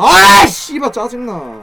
아 씨발 짜증나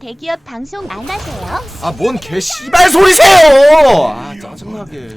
대기업 방송 안 하세요? 아 뭔 개 씨발 소리세요 아 짜증나게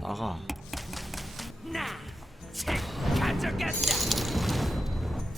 나가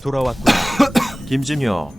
돌아왔군. 김진효.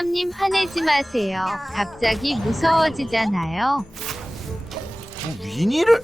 쌈님 화내지 마세요. 갑자기 무서워지잖아요. 뭐 위니를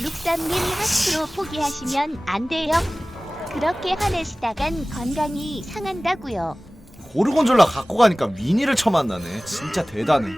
룩삼님 하스로 포기하시면 안 돼요. 그렇게 화내시다간 건강이 상한다고요. 고르곤졸라 갖고 가니까 위니를 처만나네 진짜 대단해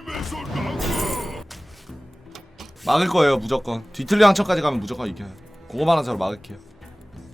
막을 거예요 무조건 뒤틀리 항천까지 가면 무조건 이겨요 그거만 한 차로 막을게요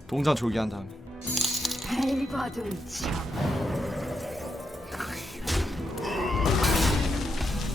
동전 졸기한 다음에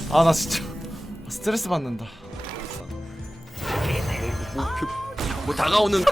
아 나 진짜 스트레스 받는다. 뭐 다가오는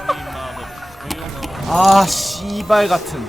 아 씨발 같은.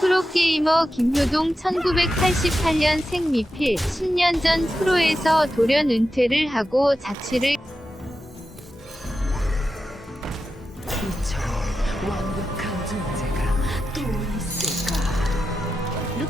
프로게이머 김효동 1988년 생미필 10년 전 프로에서 돌연 은퇴를 하고 자취를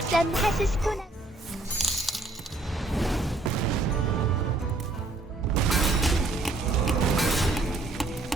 룩삼 하스스톤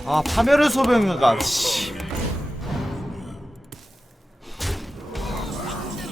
아 파멸의 소병가 씨.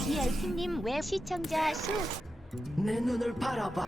GLP님 왜 시청자 수 내 눈을 바라봐.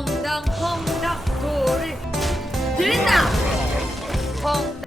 퐁당퐁당 소리 들린다! 어!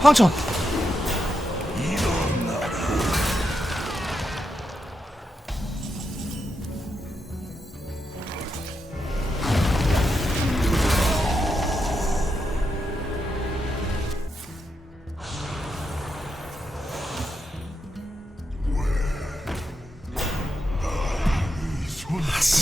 황천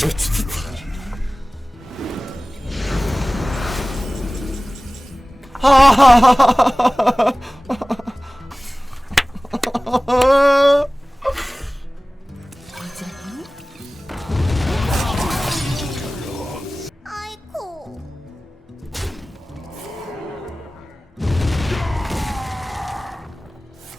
씨, 진짜. 하하하하하하.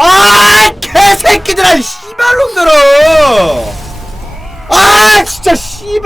아 개새끼들아 이 씨발놈들아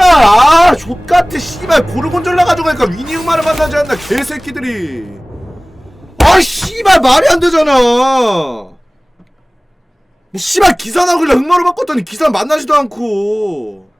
씨발 아 족같아 씨발. 고르곤졸라 가져가니까 위니우마를 만나지 않나 개새끼들이. 아 씨발 말이 안 되잖아. 뭐 씨발 기사 나오길래 흑마로 바꿨더니 기사 만나지도 않고.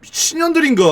미친년들인가?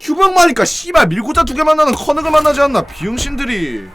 휴병 마니까 씨발 밀고자 두 개 만나는 커넥을 만나지 않나 비응신들이.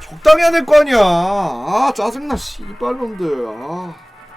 적당히 해야 될 거 아니야. 아 짜증나 씨발놈들. 아